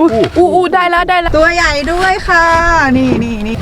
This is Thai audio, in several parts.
อู้อู้อู้ได้แล้วได้แล้วตัวใหญ่ด้วยค่ะ นี่นี่นี่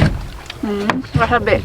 อืมวัทเบะ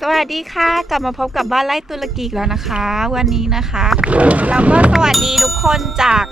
สวัสดีค่ะ กลับมาพบกับบ้านไร่ตุรกีอีกแล้วนะคะ วันนี้นะคะ เราก็สวัสดีทุกคนจาก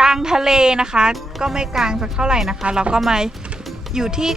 กลางทะเลนะคะ ก็ไม่กลางสักเท่าไหร่นะคะ เราก็มาอยู่ที่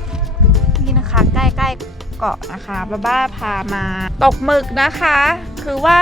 นี่นะคะ ใกล้ๆ เกาะนะคะบ้าบ้าพามาตกหมึกนะคะ คือว่า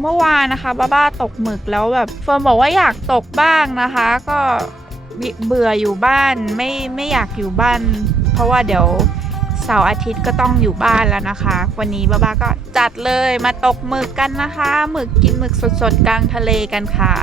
เมื่อวานนะคะบ้าบ้าตกหมึกแล้วแบบเฟิร์นบอกว่าอยากตกบ้างนะคะ ก็เบื่ออยู่บ้านไม่ไม่อยากอยู่บ้าน เพราะว่าเดี๋ยวเสาร์อาทิตย์ก็ต้องอยู่บ้านแล้วนะคะ วันนี้บ้าบ้าก็จัดเลยมาตกหมึกกันนะคะหมึกกินหมึกสดๆกลางทะเลกันค่ะ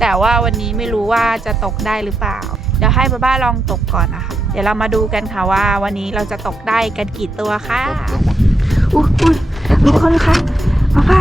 แต่ว่าวันนี้ไม่รู้ว่าจะตกได้หรือเปล่า เดี๋ยวให้บ้าบ้าลองตกก่อนนะคะ เดี๋ยวเรามาดูกันค่ะว่า วันนี้เราจะตกได้กันกี่ตัวค่ะอุ้ยทุกคนคะป้าป้า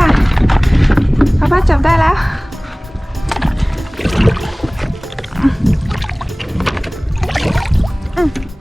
ป้าป้าจับได้แล้ว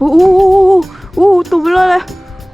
อู้อู้อู้ตุ่มเลยเลย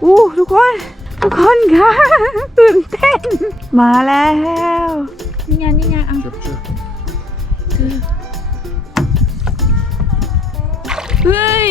อู้ทุกคนทุกคนค่ะตื่นเต้น มาแล้ว นี่ไงนี่ไงเอา เฮ้ย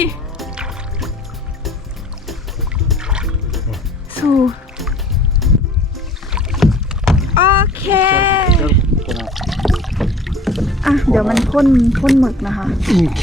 สู่โอเค อะ เดี๋ยวมันพ่นพ่นหมึกนะคะ Ink.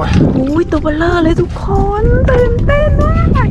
Oj. อุ้ยตัวเบลเลอร์เลยทุกคนตื่นเต้นมาก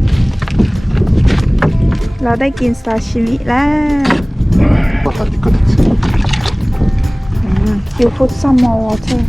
เราได้กินซาชิมิแล้ว Vänta, dikkat ut. ยูพุทซัมมอลวอเตอร์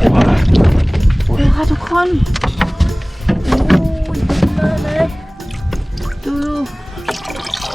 ดูค่ะ ทุกคนโอ้ยเบลอเลยดู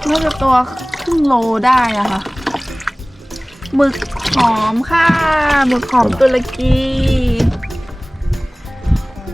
น่าจะตัวครึ่งโลได้อะค่ะหมึกหอมค่ะหมึกหอมตุรกี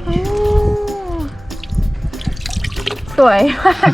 โอ้สวยมาก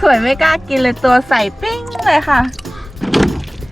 สวยไม่กล้ากินเลยตัวใสปิ้งเลยค่ะ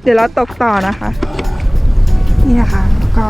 เดี๋ยวเราตกต่อนะคะ นี่นะคะแล้วก็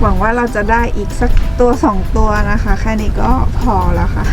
หวังว่าเราจะได้อีกสัก ตัวสองตัวนะคะ แค่นี้ก็พอแล้วค่ะ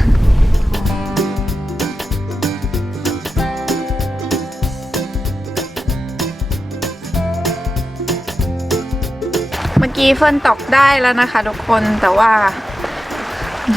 เมื่อกี้เฟิร์นตกได้แล้วนะคะ ทุกคนแต่ว่า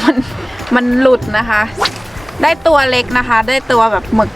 มันมันหลุดนะคะ ได้ตัวเล็กนะคะ ได้ตัวแบบหมึก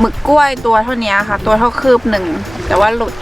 หมึกกล้วยตัวเท่านี้ค่ะ ตัวเท่าคืบหนึ่งแต่ว่าหลุด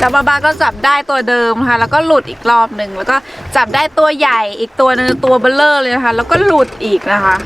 จับบาบาก็จับได้ตัวเดิมค่ะ แล้วก็หลุดอีกรอบหนึ่งแล้วก็จับได้ตัวใหญ่อีกตัวหนึงตัวเบลเลอร์เลยนะคะ แล้วก็หลุดอีกนะคะ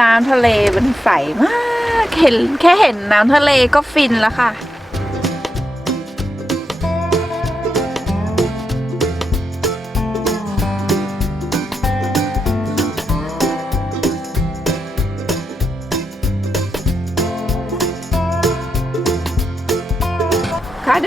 น้ำทะเลมันใสมากเห็นแค่เห็นน้ำทะเลก็ฟินแล้วค่ะ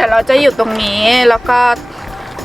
ดี๋ยวเราจะอยู่ตรงนี้แล้วก็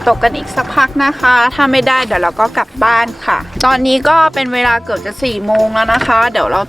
ตกกันอีกสักพักนะคะ ถ้าไม่ได้เดี๋ยวเราก็กลับบ้านค่ะ ตอนนี้ก็เป็นเวลาเกือบจะสี่โมงแล้วนะคะ เดี๋ยวเรา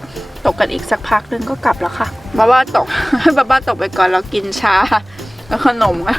ตกกันอีกสักพักนึงก็กลับแล้วค่ะบ้าบ้าตกให้บ้าบ้าตกไปก่อนเรากินชาแล้วขนมอะ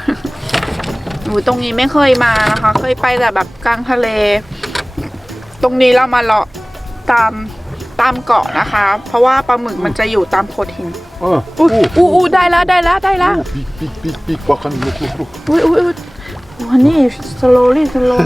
หนูตรงนี้ไม่เคยมานะคะ เคยไปแต่แบบกลางทะเล ตรงนี้เรามาเลาะตาม ตามเกาะนะคะ เพราะว่าปลาหมึกมันจะอยู่ตามโขดหิน Ah. อู้อู้อู้ได้แล้วได้แล้วได้แล้ว Oh, pik, pik, pik, pik. Bakan, look, look, look. อุ้ยอุ้ยอุ้ยวันนี้ slowly slow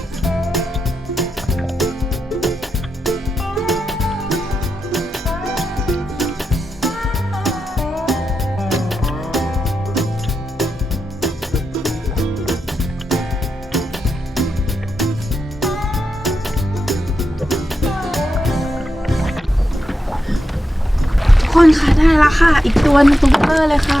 ค่ะ อีกตัวหนึงตัวเบลอเลยค่ะ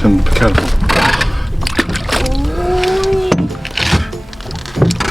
Sen kalv.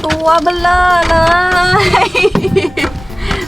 ตัวเบลเลอร์เลย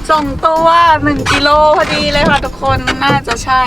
ส่งตัวหนึ่งกิโลพอดีเลยค่ะทุกคนน่าจะใช่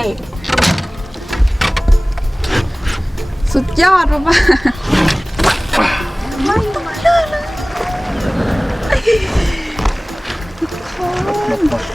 สุดยอดมากๆ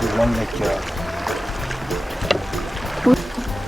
Knappast sju veckor.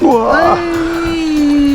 เอ้ย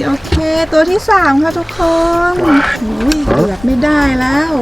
โอเค ตัวที่สามค่ะทุกคนอุ้ยเกือบไม่ได้แล้ว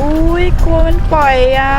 อุ้ยกลัวมันปล่อยอะ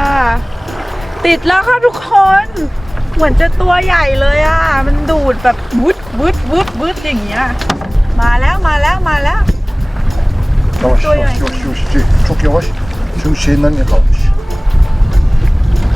ติดแล้วค่ะทุกคน เหมือนจะตัวใหญ่เลยอะ มันดูดแบบวุดวุดวุดวุดอย่างเงี้ย มาแล้วมาแล้วมาแล้ว Yavaş Doy yavaş ay. yavaş yavaş. Şey, Çok yavaş. Çünkü şeyinden yakalamış.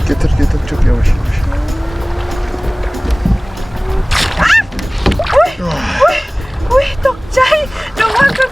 Getir getir çok yavaş yavaş. อุ้ยตกใจเดี๋ยวว่าจะ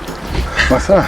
Baksana.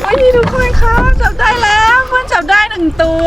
โอ้ยนี่ทุกคนคะจับได้แล้วเพื่อนจับได้หนึ่งตัว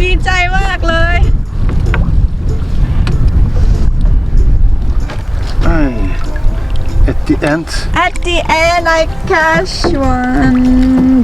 ดีใจมากเลย the end. At the end, I catch one.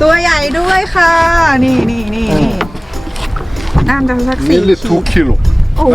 ตัวใหญ่ด้วยค่ะ นี่นี่นี่นี่น่าจะสักสี่กิโลโอ้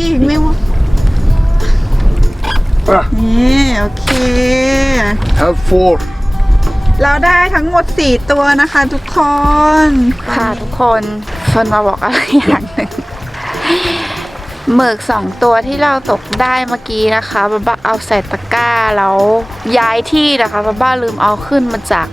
ยไม่ว่านี่โอเค have four. เราได้ทั้งหมด 4 ตัวนะคะทุกคน ค่ะทุกคนชนมาบอกอะไรอย่างหนึ่ง หมึกสองตัวที่เราตกได้เมื่อกี้นะคะบ้าบ้าเอาใส่ตะกร้าแล้วย้ายที่นะคะบ้าบ้าลืมเอาขึ้นมาจาก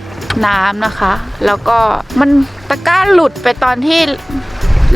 น้ำนะคะ แล้วก็มันตะกร้าหลุดไปตอนที่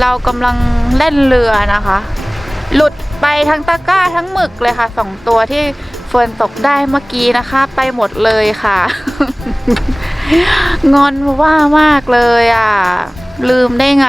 เรากำลังเล่นเรือนะคะ หลุดไปทั้งตะกร้าทั้งหมึกเลยค่ะสองตัวที่เฟิร์นตกได้เมื่อกี้นะคะ ไปหมดเลยค่ะ งอนว่ามากเลยอะ ลืมได้ไง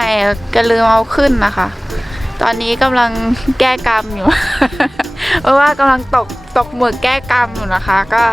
ก็ลืมเอาขึ้นนะคะ ตอนนี้กำลังแก้กรรมอยู่ เพราะว่ากำลังตกตกหมึกแก้กรรมอยู่นะคะ ก็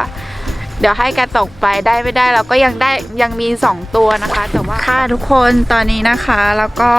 เดี๋ยวให้แกตกไปได้ไม่ได้เราก็ยังได้ยังมีสองตัวนะคะแต่ว่าค่ะทุกคนตอนนี้นะคะแล้วก็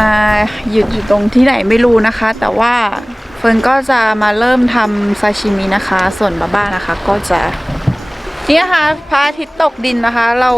มาหยุดอยู่ตรงที่ไหนไม่รู้นะคะ แต่ว่าเฟิร์นก็จะมาเริ่มทำซาชิมินะคะ ส่วนบาบ้านะคะ ก็จะนี่นะคะพระอาทิตย์ตกดินนะคะ เรา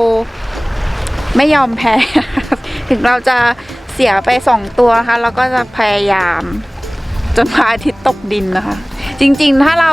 ไม่ยอมแพ้ ถึงเราจะ เสียไปสองตัวนะคะเราก็จะพยายาม จนพระอาทิตย์ตกดินนะคะ จริงๆ ถ้าเรา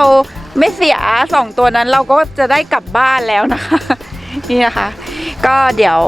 ไม่เสียสองตัวนั้นเราก็จะได้กลับบ้านแล้วนะคะ นี่นะคะ ก็เดี๋ยว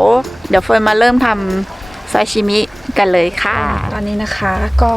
เดี๋ยวเฟิร์นมาเริ่มทำซาชิมิกันเลยค่ะ ตอนนี้นะคะก็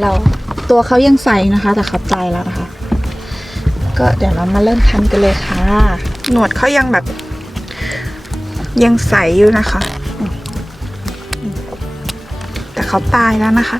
เราตัวเขายังใสนะคะ แต่เขาตายแล้วนะคะ ก็เดี๋ยวเรามาเริ่มทำกันเลยค่ะ หนวดเขายังแบบ ยังใสอยู่นะคะแต่ เขาตายแล้วนะคะ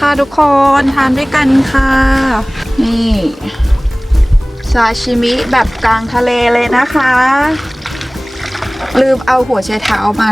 ค่ะทุกคนทานด้วยกันค่ะ นี่ซาชิมิแบบกลางทะเลเลยนะคะ ลืมเอาหัวไชเท้ามา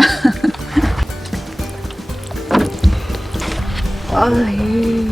เอ้ย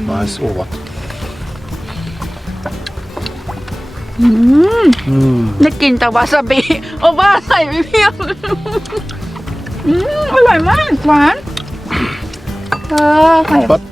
Nice over. อืมได้กินแต่วาซาบิ โอ้บ้าใส่ไม่เพียงอืมอร่อยมาก หวาน เออไข่ But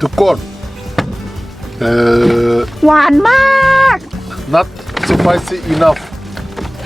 the corn. Uh, หวานมาก not spicy enough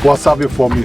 wasabi for me.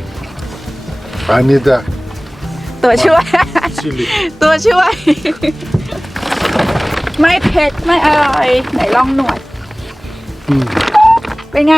I need that. ตัวช่วย Chili. ตัวช่วย ไม่เผ็ด ไม่อร่อย ไหนลองหนวดเป็นไง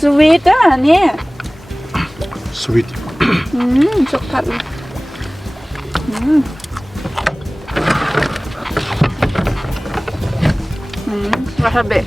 สวีทอะเนี่ย Sweet. อืมสุกผัดเลยอืม วาทาเบะ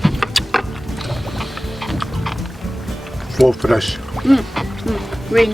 For fresh. ริง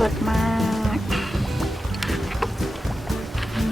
รสมากอื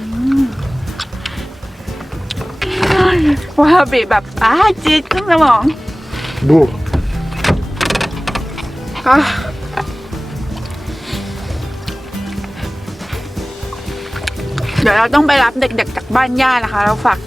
มวาทาเบะแบบอ้าจี๊ดขึ้นสมอง Bu. อะ ดี๋ยวเราต้องไปรับเด็กๆจากบ้านย่านะคะ เราฝาก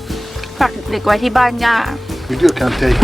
ฝากเด็กไว้ที่บ้านย่า Video can take.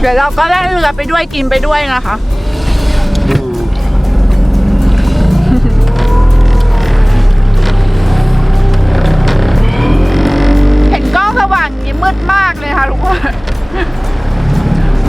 เดี๋ยวเราก็ได้เรือไปด้วยกินไปด้วยนะคะ เห็นกล้องสว่างอย่างนี้มืดมากเลยค่ะทุกคน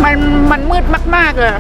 มันมันมืดมากๆเลย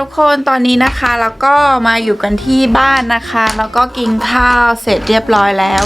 ทุกคนตอนนี้นะคะแล้วก็มาอยู่กันที่บ้านนะคะ แล้วก็กินข้าวเสร็จเรียบร้อยแล้ว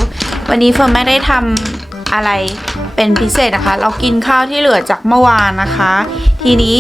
วันนี้เฟิร์นไม่ได้ทำอะไรเป็นพิเศษนะคะ เรากินข้าวที่เหลือจากเมื่อวานนะคะ ทีนี้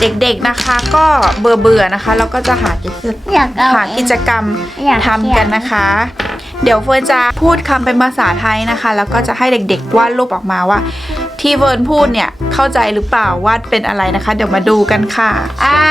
เด็กๆนะคะก็เบื่อเบื่อๆนะคะ เราก็จะหากิจอยากเอาหากิจกรรมอยากทำกันนะคะ เดี๋ยวเฟิร์นจะพูดคำเป็นภาษาไทยนะคะ แล้วก็จะให้เด็กๆวาดรูปออกมาว่า ที่เฟิร์นพูดเนี่ยเข้าใจหรือเปล่าวาดเป็นอะไรนะคะ เดี๋ยวมาดูกันค่ะ อ่า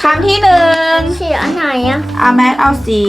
คำที่หนึ่งสีอันไหนอะอะแมทเอาสี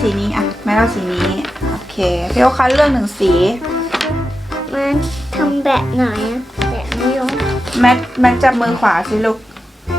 สีนี้อะแมทเอาสีนี้โอเคพี่โอคันเลือกหนึ่งสีมันทำแบบไหนอะแบบนี้เหรอแมทแมทจับมือขวาสิลูก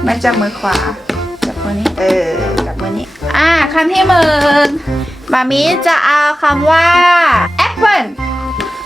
แมทจับมือขวาจับมือนี้เออจับมือนี้อ่าคำที่หนึ่งมามีจะเอาคำว่าแอปเปิล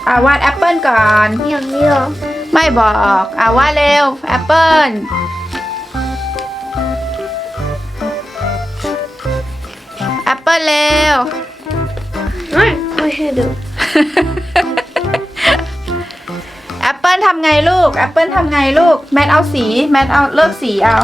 อ่าวาดแอปเปิลก่อน อย่างนี้เหรอไม่บอกอ่าวาดเร็วแอปเปิลแอปเปิลเร็ว ไม่ไม่ให้ดูแอปเปิลทำไงลูกแอปเปิลทำไงลูก แมทเอาสี แมทเอาเลือกสีเอา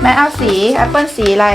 แมทเอาสีแอปเปิลสีอะไร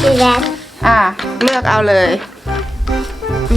สีแดงอะเลือกเอาเลย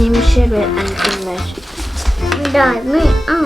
นี่ไม่ใช่แบบอันจริงเลยไม่ได้ไม่เอา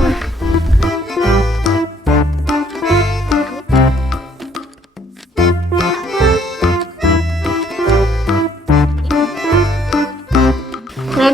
แม่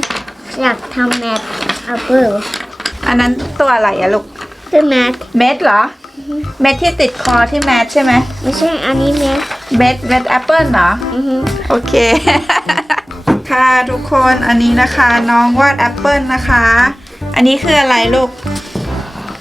อยากทำแมทเอาเปิลอันนั้นตัวอะไรอะลูกคือแมทเม็ดเหรอ เม็ดที่ติดคอที่แมทใช่ไหมไม่ใช่อันนี้แมทเม็ดเม็ดแอปเปิลเหรอ อือฮึโอเค ค่ะทุกคนอันนี้นะคะน้องวาดแอปเปิลนะคะ อันนี้คืออะไรลูก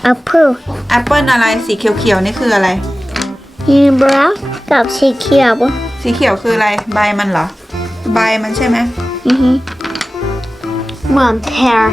เอาเปิลแอปเปิลอะไรสีเขียวๆนี่คืออะไรมีบราวน์กับสีเขียวปะสีเขียวคืออะไรใบมันเหรอ ใบมันใช่ไหมอือฮึเหมือนแพร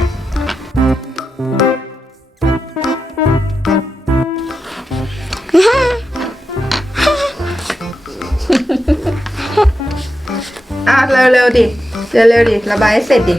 อะเร็วๆดิ เร็วๆดิระบายให้เสร็จดิ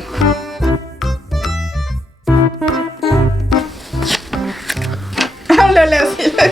เอาเร็วๆสิเลย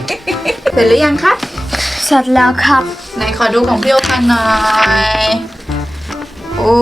เสร็จหรือยังคะเสร็จแล้วครับ ไหนขอดูของพี่โอคันหน่อยโอ้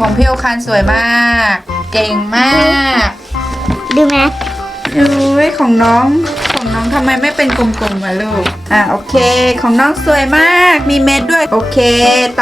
ของพี่โอคันสวยมาก เก่งมาก ดูแม ทอุ้ยของน้องของน้องทำไมไม่เป็นกลมๆมาลูก อะโอเค ของน้องสวยมาก มีเม็ดด้วย โอเค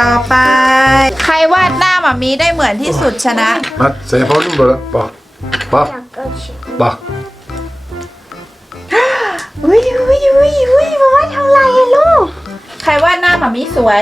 ต่อไป ใครวาดหน้าหมามีได้เหมือนที่สุดชนะ Mert sen yapardın böyle. Bak. Bak. อยากก็ชิม Bak. อุ้ยอุ้ยอุ้ยอุ้ยมาว่าทำไรอะลูก ใครวาดหน้าหมามีสวย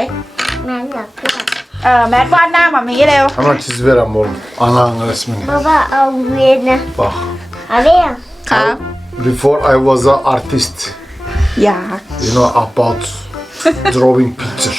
แม่อยากก็เออแมทวาดหน้าหมามีเร็ว Hemen çiziverem oğlum. Ananın resmini. บ้าบ้าเอาเวียนนะ Bak. อะไรอะ ครับ Before I was an artist. อยาก You know about drawing picture.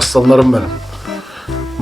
Aslanlarım benim.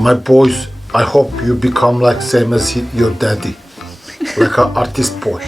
My boys, I hope you become like same as he- your daddy. Like a artist boy.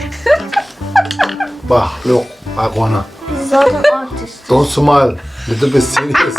Bah, look, I wanna. He's not an artist. Don't smile. Little bit serious.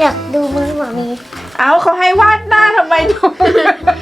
อยากดูมือหมามี เอาเขาให้วาดหน้าทำไมหนู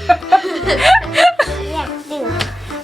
อยากดู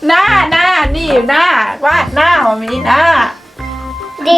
หน้าหน้านี่หน้าวาดหน้าของมีหน้าดิ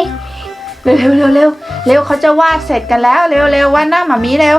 เร็วเร็วเร็วเร็วเขาจะวาดเสร็จกันแล้วเร็วเร็ววาดหน้าหมามีเร็ว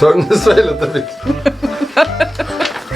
Turn this way a little bit.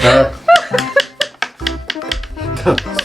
Uh,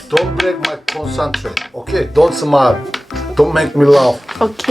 don't break my concentrate. Okay, don't smile. Don't make me laugh. โอเค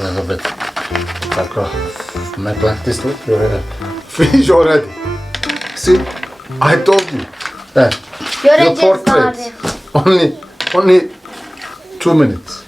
a little bit. A, make like this. Look, hair. Finish already. See, I told you. Eh, your Göreceğiz portrait. abi. Only, only two minutes.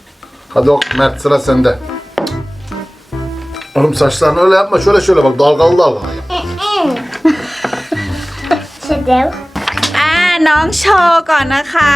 Hadi ok Mert sıra sende. Oğlum saçlarını öyle yapma. Şöyle şöyle bak dalgalı dalgalı yap. น้องโชว์ก่อนนะคะ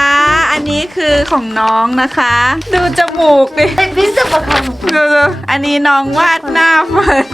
อันนี้คือของน้องนะคะ ดูจมูกดิเฮ้ยพี่จะประคองดูดูอันนี้น้องวาดหน้าเหมือน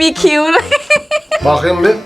มีคิ้วเลย Bakayım bir.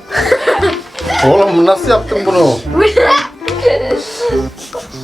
Oğlum nasıl yaptın bunu?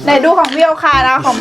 ไหนดูของพี่โอคานะของ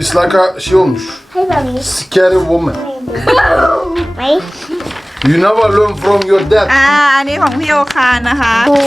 It's like a şey olmuş. ให้แบบนี้ Scary woman. ไหม You never learn from your dad. อ่า อันนี้ของพี่โอคานะคะ ดู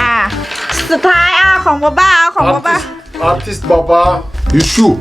อ่า สุดท้ายอ่ะของบ้าบ้าเอาของบ้าบ้า Artist, artist baba. You shoe.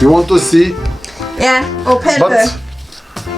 You want to see? yeah open But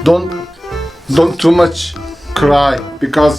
don't don't too much cry because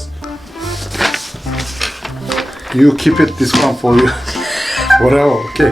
you keep it this one for you. Whatever. Okay.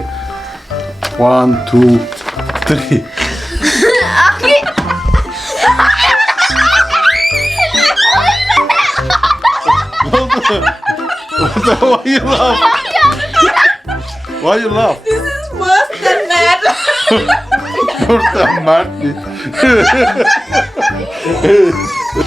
One, two, three. Why you laugh? Why you laugh? this is worse than that You're the mad.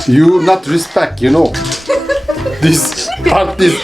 you not respect, you know. This artist,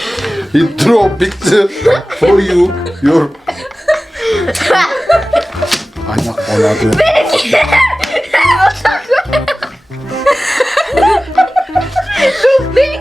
he draw picture for you. Your. Ayak oynadı.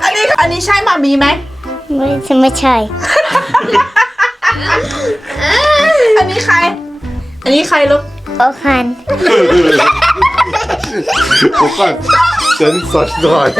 อันนี้อันนี้ใช่หมามีไหม ไม่ใช่ไม่ใช่ อันนี้ใคร อันนี้ใครลูก โอคัน Okan, senin saçlı halin.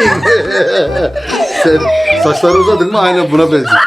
Sen saçları uzadın mı aynen buna benziyor.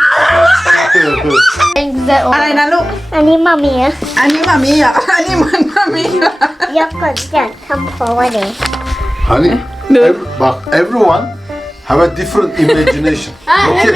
เป็นเซออะไรนะลูก อันนี้มามีอะอันนี้หมามีเหรอ อันนี้เหมันหมามีเหรอยกก่อนอยากทำโพว่าเด็ก Hani ev- bak everyone have a different imagination. Okay.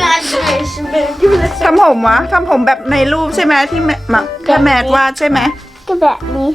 ทำผมวะทำผมแบบในรูปใช่ไหมที่แม่มาแค่แม็กวาดใช่ไหมก็แบบนี้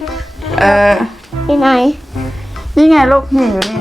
เออยังไงนี่ไงลูกนี่อยู่นี่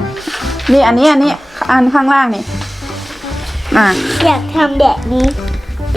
นี่อันนี้อันนี้อันข้างล่างนี่อะอยากทำแบบนี้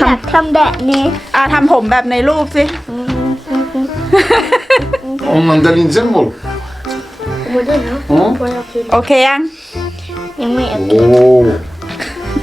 อยากทำแบบนี้อะทำผมแบบในรูปสิ Ondan delinecek mi oğlum? โอ้ย Hı? โอเคยัง ยังไม่โอเค Oo.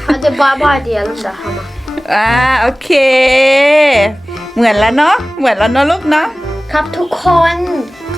Hadi bay bay diyelim de ama. อ่าโอเค เหมือนแล้วเนาะเหมือนแล้วเนาะลูกเนาะครับทุกคน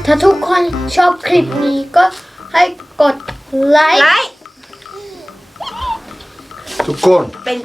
ถ้าทุกคนชอบคลิปนี้ก็ให้กดไลไลค์ค์ Tukon, เป็น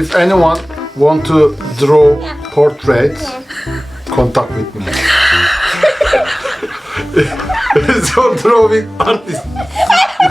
if anyone want to draw portraits, contact with me. so drawing artist.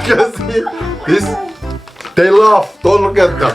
You baby. This, they laugh. Don't look at them.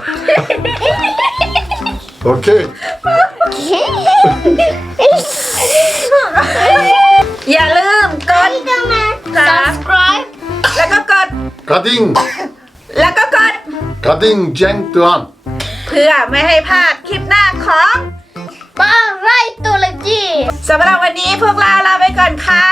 Okay. อย่าลืมกด subscribe แล้วก็กด Cutting, แล้วก็กด cutting Jeng Tuan. เพื่อไม่ให้พลาดคลิปหน้าของ บ้าไรตุรกีสำหรับวันนี้พวกเราลาไปก่อนค่ะ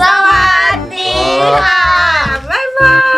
สวัสดีค่ะ บ๊ายบาย